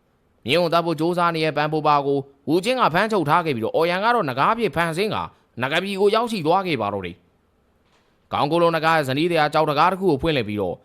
။မြင်းုံတပ်ဖို့စ조사နေတဲ့ဘန်ပူပါကိုဝူချင်းကဖမ်းချုပ်ထားခဲ့ပြီးတော့အော်ယန်ကတော့ငကားပြေဖန်ဆင်းကငကပီကိုရောက်ရှိသွားခဲ့ပါတော့တယ်။ကောင်းကိုလုံးနဂါရဲ့ဇနီးတရားကြောက်တကားတစ်ခုကိုဖွင့်လိုက်ပြီးတော့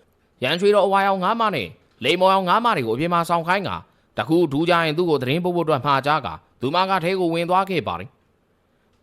ရန်ချွေတော်အဝါရောင်ငားမနဲ့လိမ်မော်အောင်ငားမတွေကိုအပြင်မှာဆောင်ခိုင်းကတခုဒူးကြရင်သူ့ကိုသတင်းပို့ဖို့အတွက်မှာကြားကသူမကထဲကိုဝင်သွားခဲ့ပါတယ်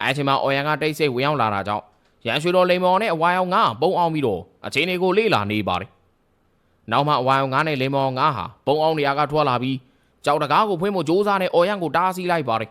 အဲချိန်မှာအော်ရန်ကတိတ်ဆိတ်ဝင်ရောက်လာတာကြောင့်ရန်ချွေတော်လိမ်မော်နဲ့အဝါရောင်ငားပုံအောင်ပြီးတော့အချိန်တွေကိုလေ့လာနေပါတယ်နောက်မှအဝါရောင်ငားနဲ့လိမ်မော်ငားဟာပုံအောင်နေရာကထွက်လာပြီးကြောက်တကားကိုဖွင့်ဖို့စ조사နဲ့အော်ရန်ကိုတားဆီးလိုက်ပါတယ်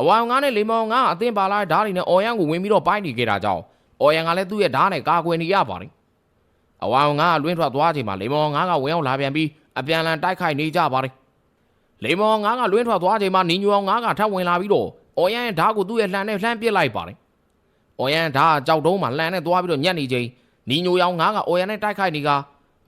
အဝါရောင်ငားနဲ့လိမ်မော်ငားအသင်ပါလာတဲ့ဓာတ်တွေနဲ့အော်ရန်ကိုဝင်ပြီးတော့ပိုင်းနေခဲ့တာကြောင့်အော်ရန်ကလည်းသူ့ရဲ့ဓာတ်နဲ့ကာကွယ်နေရပါတယ်။အဝါအောင်ငါကလွင့်ထွက်သွားချိန်မှာလေမောင်ငါကဝင်ရောက်လာပြန်ပြီးအပြန်လန်တိုက်ခိုက်နေကြပါတယ်။လေမောင်ငါကလွင့်ထွက်သွားချိန်မှာနီညိုအောင်ငါကထပ်ဝင်လာပြီးတော့ အော်ရန်ရဲ့ဓာတ်ကိုသူ့ရဲ့လှန်နဲ့လှမ်းပစ်လိုက်ပါတယ်။အော်ရန်ဓာတ်ကကြောက်တုံးမှာလှန်နဲ့သွားပြီးတော့ညက်နေချိန်နီညိုအောင်ငါကအော်ရန်နဲ့တိုက်ခိုက်နေက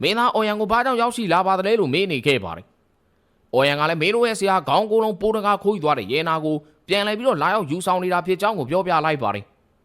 မင်းသားအော်ရန်ကိုဘာကြောင့်ရောက်ရှိလာပါသလဲလို့မေးနေခဲ့ပါတယ်။အော်ရန်ကလည်းမင်းတို့ရဲ့ဆရာခေါင်းကိုယ်လုံးပိုးတကားခိုးယူသွားတဲ့ရဲနာကိုပြန်လဲပြီးတော့လာရောက်ယူဆောင်နေတာဖြစ်ကြောင်းကိုပြောပြလိုက်ပါတယ်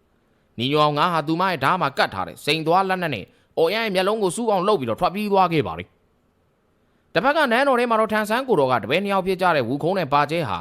။နီညိုအောင်ငါဟာသူမရဲ့ဓာတ်မှာကတ်ထားတဲ့စိန်သွားလက်နက်နဲ့အော်ရန်ရဲ့မျက်လုံးကိုစူးအောင်လှုပ်ပြီးတော့ထွက်ပြေးသွားခဲ့ပါလေ။တစ်ဖက်ကနန်းတော်ထဲမှာတော့ထန်ဆန်းကိုတော်ကတပည့်နှစ်ယောက်ဖြစ်ကြတဲ့ဝူခုံးနဲ့ပါကျဲဟာ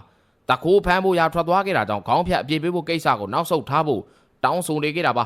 တခိုးဖမ်းဖို့ရာထွက်သွားခဲ့တာကြောင့်ခေါင်းဖြတ်အပြေးပေးဖို့ကိစ္စကိုနောက်ဆုတ်ထားဖို့တောင်းဆိုနေခဲ့တာပါ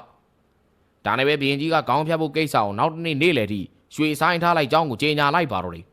။ဒါနဲ့ပဲဘရင်ကြီးကခေါင်းဖြတ်ဖို့ကိစ္စကိုနောက်တစ်နေ့နေ့လယ်ထိရွှေဆိုင်ထားလိုက်ကြောင်းကိုကြေညာလိုက်ပါတော့တယ်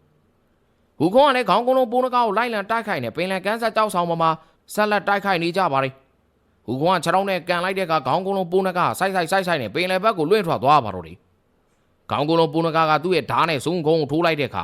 ။ဝူခုံးကလည်းခေါင်းကုန်းလုံးပိုးနှကားကိုလိုက်လံတိုက်ခိုက်နေပင်လယ်ကမ်းဆက်ကြောက်ဆောင်ပေါ်မှာဆက်လက်တိုက်ခိုက်နေကြပါလေ။ဟူကွန်ကခြေထောက်နဲ့ကန်လိုက်တဲ့အခါခေါင်းကုန်းလုံးပိုးနကဆိုက်ဆိုက်ဆိုက်ဆိုက်နဲ့ပင်လယ်ဘက်ကိုလွင့်ထွက်သွားပါတော့တယ်။ခေါင်းကုန်းလုံးပိုးနကကသူ့ရဲ့ဓားနဲ့စုံကုန်းကိုထိုးလိုက်တဲ့အခါ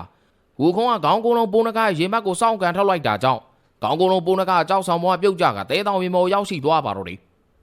ဟူကွန်ကခေါင်းကုန်းလုံးပိုးနကရဲ့ရင်ဘက်ကိုစောင့်ကန်ထောက်လိုက်တာကြောင့် ခေါင်းကုန်းလုံးပိုးနကကြောက်ဆောင်ပေါ်ကပြုတ်ကြကတဲတောင်ရင်ပေါ်ရောက်ရှိသွားပါတော့တယ်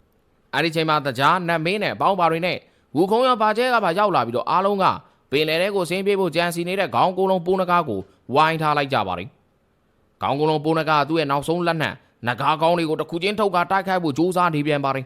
။အဲဒီချိန်မှာတကြားနတ်မင်းနဲ့ပေါင်းပါတွေနဲ့ဟူခုံးရပါကျဲကပါရောက်လာပြီးတော့အားလုံးကပင်လယ်ထဲကိုဆင်းပြေးဖို့ကြံစီနေတဲ့ခေါင်းကုန်းလုံးပိုးနကကိုဝိုင်းထားလိုက်ကြပါတယ်။ခေါင်းကုန်းလုံးပိုးနကကသူ့ရဲ့နောက်ဆုံးလက်နက်နဂါကောင်းတွေကိုတစ်ခုချင်းထုတ်ကတိုက်ခိုက်ဖို့ကြိုးစားနေပြန်ပါတယ်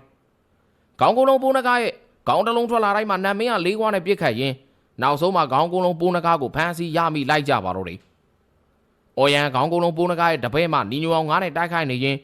။ခေါင်းကုန်းလုံးပိုးနဂါရဲ့ခေါင်းတစ်လုံးထွက်လာတိုင်းမှာနတ်မင်းကလေးကွားနဲ့ပြစ်ခတ်ရင်းနောက်ဆုံးမှာခေါင်းကုန်းလုံးပိုးနဂါကိုဖမ်းဆီးရမိလိုက်ကြပါတော့တယ်။ အော်ရန်ခေါင်းကုန်းလုံးပိုးနဂါရဲ့တပည့်မှနီညိုအောင်ငါးနဲ့တိုက်ခိုက်နေရင်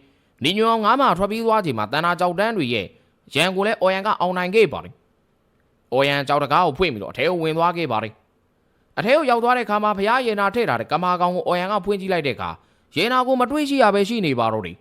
နီညိုအောင်ငါးမှထွက်ပြေးသွားချိန်မှာတန်နာကြောက်တန်းတွေရဲ့ရန်ကိုလည်းအော်ရန်ကအောင်နိုင်ခဲ့ပါတယ်။အော်ရန်ကြောက်တကားကိုဖွင့်ပြီးတော့အထဲကိုဝင်သွားခဲ့ပါတယ်။အထဲကိုရောက်သွားတဲ့အခါမှာဖရားရင်နာထည့်ထားတဲ့ကမာကောင်ကိုအော်ရန်ကဖွင့်ကြည့်လိုက်တဲ့အခါရင်နာကိုမတွေးရှိရပဲရှိနေပါတော့တယ်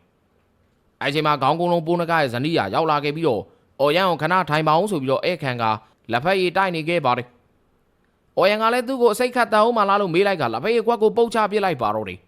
။အဲချိန်မှာခေါင်းကုန်းလုံးပိုးနဂါရဲ့ဇနီးယာရောက်လာခဲ့ပြီးတော့အော်ရန်ကိုခဏထိုင်ပါအောင်ဆိုပြီးတော့ဧကန်ကလက်ဖက်ရည်တိုက်နေခဲ့ပါတယ်။။ အော်ရန်ကလည်းသူ့ကိုအစိတ်ခတ်တန်အောင်မှလာလို့မေးလိုက်ကလက်ဖေးကွက်ကိုပုတ်ချပစ်လိုက်ပါတော့တယ်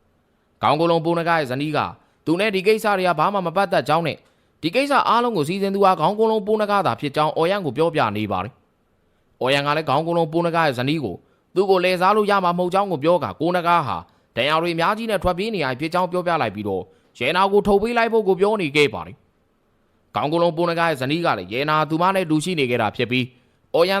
။ကောင်းကုလုံးပုံနကရဲ့ဇနီးကသူနဲ့ဒီကိစ္စတွေကဘာမှမပတ်သက်ကြောင်းနဲ့ဒီကိစ္စအားလုံးကိုစီစဉ်သူဟာခေါင်းကုလုံးပုံနကသာဖြစ်ကြောင်းအော်ရန်ကိုပြောပြနေပါတယ်။အော်ရန်ကလည်းခေါင်းကုလုံးပုံနကရဲ့ဇနီးကိုသူ့ကိုလဲစားလို့ရမှာမဟုတ်ကြောင်းကိုပြောကကိုနကဟာတန်ရာတွေအများကြီးနဲ့ထွက်ပြေးနေရဖြစ်ကြောင်းပြောပြလိုက်ပြီးတော့ရဲနာကိုထုတ်ပေးလိုက်ဖို့ကိုပြောနေခဲ့ပါတယ်။ခေါင်းကုလုံးပုံနကရဲ့ဇနီးကလည်းရဲနာသူမနဲ့တူရှိနေခဲ့တာဖြစ်ပြီး အော်ရန်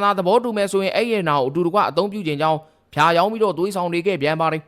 သာသဘောတူမဲ့ဆိုရင်အဲ့ရဲနာကိုအတူတကွအသုံးပြုခြင်းကြောင်းဖြာယောင်းပြီးတော့သွေးဆောင်နေခဲ့ပြန်ပါတယ်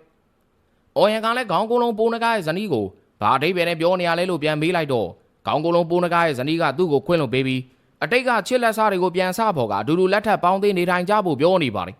။အော်ရန်ကလည်းခေါင်းကုလုံးပုံနကရဲ့ဇနီးကိုဘာအဓိပ္ပာယ်နဲ့ပြောနေရလဲလို့ပြန်မေးလိုက်တော့ခေါင်းကုလုံးပုံနကရဲ့ဇနီးကသူ့ကိုခွင့်လွှတ်ပေးပြီးအတိတ်ကချစ်လက်စားတွေကိုပြန်ဆဖို့ကအတူတူလက်ထပ်ပေါင်းသိနေထိုင်ကြဖို့ပြောနေပါတယ်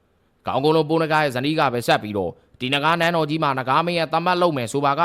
။ခေါင်းကုလုံးပုံနကရဲ့ဇနီးကပဲဆက်ပြီးတော့ဒီနဂါနန်းတော်ကြီးမှာနဂါမင်းရဲ့တမတ်လုပ်မယ်ဆိုပါက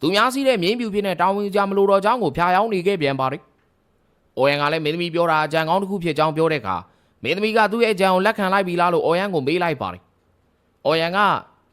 သူများစီးတဲ့မြင်းပြူဖြစ်တဲ့တောင်းဝင်ကြမလို့တော့เจ้าကိုဖျားယောင်းနေခဲ့ပြန်ပါတယ်။အော်ရန်ကလည်းမင်းသမီးပြောတာအကြံကောင်းတစ်ခုဖြစ်ကြောင်းပြောတဲ့အခါ မင်းသမီးကသူ့ရဲ့အကြံကိုလက်ခံလိုက်ပြီလားလို့အော်ရန်ကိုမေးလိုက်ပါတယ်။အော်ရန်က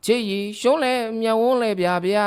ချစ်ရီရှုံးလဲမျက်ဝန်းလဲဗျာဗျာ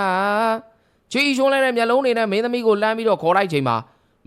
ချစ်ရီရှုံးလဲတဲ့မျက်လုံးတွေနဲ့မင်းသမီးကိုလှမ်းပြီးတော့ခေါ်လိုက်ချိန်မှာ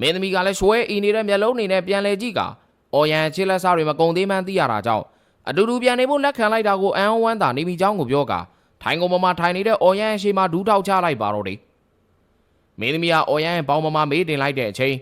မင်းသမီးကလည်းရွှဲအီနေတဲ့မျက်လုံးတွေနဲ့ပြန်လဲကြည့်ကအော်ရန်ချစ်လက်စားတွေမကုံသေးမှန်းသိရတာကြောင့်အတူတူပြန်နေဖို့လက်ခံလိုက်တာကိုအန်ဝမ်းသာနေမိကြောင်းကိုပြောကထိုင်ကုန်ပေါ်မှာထိုင်နေတဲ့အော်ရန်အရှိမှာဒူးထောက်ချလိုက်ပါတော့တယ်မင်းသမီးကအော်ရန်ရဲ့ပေါင်းပေါ်မှာမေးတင်လိုက်တဲ့အချိန်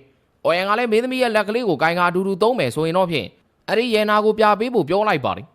အော်ရန်ကလည်းမင်းသမီးရဲ့လက်ကလေးကိုကိုင်ကာအတူတူသုံးမယ်ဆိုရင်တော့ဖြင့် အဲ့ဒီရဲနာကိုပြပေးဖို့ပြောလိုက်ပါတယ်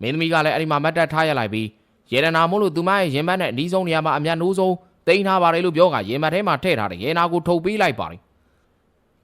မင်းသမီးကလည်းအဲ့ဒီမှာမတ်တက်ထားရလိုက်ပြီးရဲဒနာမို့လို့သူမရဲ့ရင်မတ်နဲ့အနီးဆုံးနေရာမှာအမျက်နှိုးဆုံးတိန်းထားပါတယ်လို့ပြောကရင်မတ်ထဲမှာထည့်ထားတယ်ရဲနာကိုထုတ်ပေးလိုက်ပါတယ်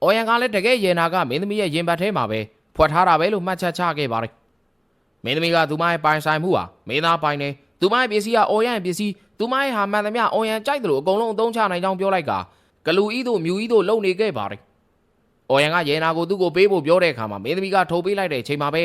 အော်ရန်ကလည်းတကယ်ရဲနာကမင်းသမီးရဲ့ရင်ဘတ်ထဲမှာပဲဖွက်ထားတာပဲလို့မှတ်ချက်ချခဲ့ပါတယ်မင်းသမီးကသူမရဲ့ပိုင်ဆိုင်မှုဟာမင်းသားပိုင်တယ်သူမရဲ့ပစ္စည်းကအော်ရန်ပစ္စည်းသူမရဲ့ဟာမှန်သမျှအော်ရန်ကြိုက်တယ်လို့အကုန်လုံးအသုံးချနိုင်ကြောင်းပြောလိုက်ကဂလူဤတို့မြူဤတို့လုံနေခဲ့ပါတယ် အော်ရန်ကရဲနာကိုသူ့ကိုပေးဖို့ပြောတဲ့အခါမှာမင်းသမီးကထုတ်ပေးလိုက်တဲ့အချိန်မှာပဲ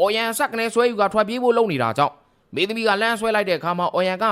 အော်ရန်ဆက်ကနေဆွဲယူကထွက်ပြေးဖို့လုပ်နေတာကြောင့်မင်းသမီးကလမ်းဆွဲလိုက်တဲ့အခါမှာအော်ရန်က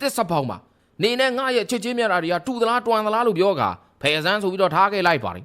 တစ်စပေါင်းမှာနေနဲ့ငါရဲ့ချစ်ချင်းမြတ်တာတွေကတူသလားတွန်သလားလို့ပြောကဖယ်ဆန်းဆိုပြီးတော့ထားခဲ့လိုက်ပါတယ်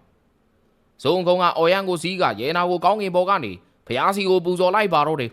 ဇုံကုန်းကအော်ရန်ကိုစီးကရဲနာကိုကောင်းကင်ပေါ်ကနေဖျားစီကိုပူဇော်လိုက်ပါတော့တယ်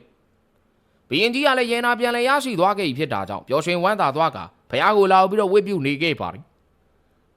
ဘီရင်ကြီးကလည်းရဲနာပြန်လဲရရှိသွားခဲ့ပြီဖြစ်တာကြောင့်ပျော်ရွှင်ဝမ်းသာသွားကဖျားကိုလာပြီးတော့ဝစ်ပြုတ်နေခဲ့ပါတယ်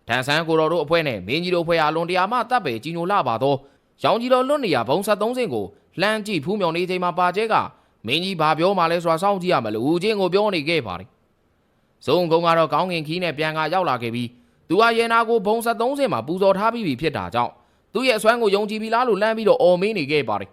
ဒန်ဆန်းကိုတော်တို့အဖွဲ့နဲ့မင်းကြီးတို့အဖွဲ့အားလွန်တရားမှတပ်ပေကြီးညိုလာပါတော့ရောင်ကြီးတော်လွတ်နေရဘုံ73စင်ကိုလှမ်းကြည့်ဖူးမြောင်နေချိန်မှာပါကျဲကမင်းကြီးဘာပြောမှလဲဆိုတာစောင့်ကြည့်ရမလို့ဦးချင်းကိုပြောနေခဲ့ပါတယ်ဇုံကုန်းကတော့ကောင်းကင်ခီးနဲ့ပြန်ကရောက်လာခဲ့ပြီးသူကရဲနာကိုဘုံ73စင်မှာပူဇော်ထားပြီးပြီဖြစ်တာကြောင့်သူ့ရဲ့အစွမ်းကိုယုံကြည်ပြီလားလို့လှမ်းပြီးတော့အော်မေးနေခဲ့ပါတယ်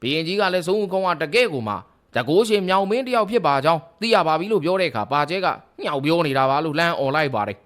ဘီရင်ကြီးကလည်းဇုံကုန်းကတကယ့်ကိုမှတကိုးရှင်မြောင်မင်းတယောက်ဖြစ်ပါကြောင်းသိရပါပြီလို့ပြောတဲ့အခါပါကျဲကညှောက်ပြောနေတာပါလို့လှမ်းអော်လိုက်ပါတယ်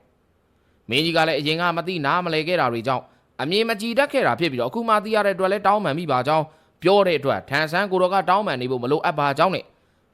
မင်းကြီးကလည်းအရင်ကမသိနားမလဲခဲ့တာတွေကြောင့်အမြင်မကြည်တတ်ခဲ့တာဖြစ်ပြီးတော့အခုမှသိရတဲ့အတွက်လည်းတောင်းပန်မိပါကြောင်းပြောတဲ့အတွက်ထန်ဆန်းကိုတော်ကတောင်းပန်နေဖို့မလိုအပ်ပါကြောင်းနဲ့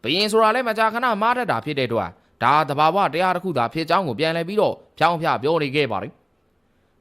ဘယင်ဆိုတာလည်းမကြာခဏမားတတ်တာဖြစ်တဲ့အတွက်ဒါတဘာဝတရားတစ်ခုသာဖြစ်ကြောင်းကိုပြန်လဲပြီးတော့ဖြောင်းဖြပြောနေခဲ့ပါတယ်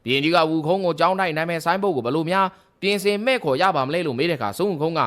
ဘယင်ကြီးကဝူခုံးကိုကြောင်းတိုက်နာမည်ဆိုင်းပုတ်ကိုဘလို့များပြင်ဆင်မဲ့ခေါ်ရပါမလဲလို့မေးတဲ့အခါစုံခုံးက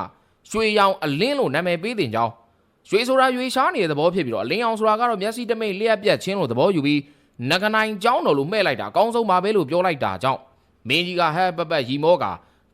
ရွှေရောင်အလင်းလို့နာမည်ပေးတင်ကြောင်းရွှေဆိုတာရွှေရှားနေတဲ့သဘောဖြစ်ပြီးတော့အလင်းအောင်ဆိုတာကတော့မျက်စိတမိတ်လျှက်ပြက်ချင်းလို့သဘောယူပြီး နဂနိုင်ကျောင်းတော်လို့မှဲ့လိုက်တာအကောင်းဆုံးပါပဲလို့ပြောလိုက်တာကြောင့်မင်းကြီးကဟဲ့ပပတ်ရီမောက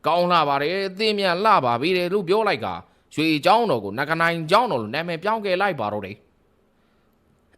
ကောင်းလာပါတယ်အသင်းမြန်လှပါပြီတယ်လို့ပြောလိုက်ကရွှေကျောင်းတော်ကိုနဂနိုင်ကျောင်းတော်လို့နာမည်ပြောင်းခဲ့လိုက်ပါတော့တယ်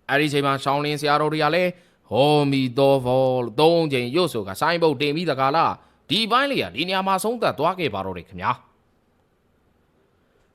အဲ့ဒီချိန်မှာရှောင်းလင်းဆရာတော်တွေကလည်းဟောမီတော်ဘောလို့သုံးချိန်ရွတ်ဆိုကဆိုင်းပုတ်တင်ပြီးတကာလားဒီပိုင်းလေးကဒီနေရာမှာဆုံးသက်သွားခဲ့ပါတော့တယ်ခင်ဗျာ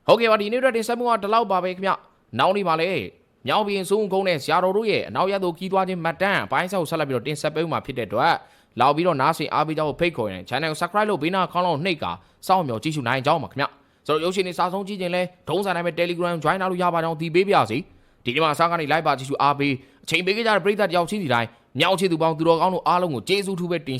ဟုတ်ကဲ့ပါဒီနေ့အတွက်တင်ဆက်မှုကဒီလောက်ပါပဲခင်ဗျာနောက်နေ့မှာလည်း မြောင်ပြင်စုံကုန်းနဲ့ဆရာတော်တို့ရဲ့အနောက်ရသို့ခီးသွားခြင်းမှတ်တမ်းအပိုင်းဆောက်ဆက်လက်ပြီးတော့တင်ဆက်ပေးမှာဖြစ်တဲ့အတွက်လောက်ပြီးတော့နားဆင်အားပေးကြဖို့ဖိတ်ခေါ်ရင် channel ကို subscribe လုပ်ဘေးနားခေါင်းလုံးနှိပ်ကာစောင့်မျှော်ကြည့်ရှုနိုင်ကြအောင်ပါခင်ဗျဆိုတော့ရုပ်ရှင်တွေစာဆုံးကြည့်ခြင်းလဲဒုံးစာနိုင်မဲ့ Telegram join လုပ်လို့ရပါကြောင်းဒီပေးပြစီဒီနေ့မှာအစားကနေ live ပါကြည့်ရှုအားပေးအချိန်ပေးကြတဲ့ပရိသတ်တယောက်ချင်းစီတိုင်းမြောက်ချစ်သူပေါင်းသူတော်ကောင်းတို့အားလုံးကိုကျေးဇူးထူးပဲတင်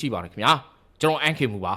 ရှိပါတယ်ခင်ဗျာကျွန်တော်အန်ခင်မူပါ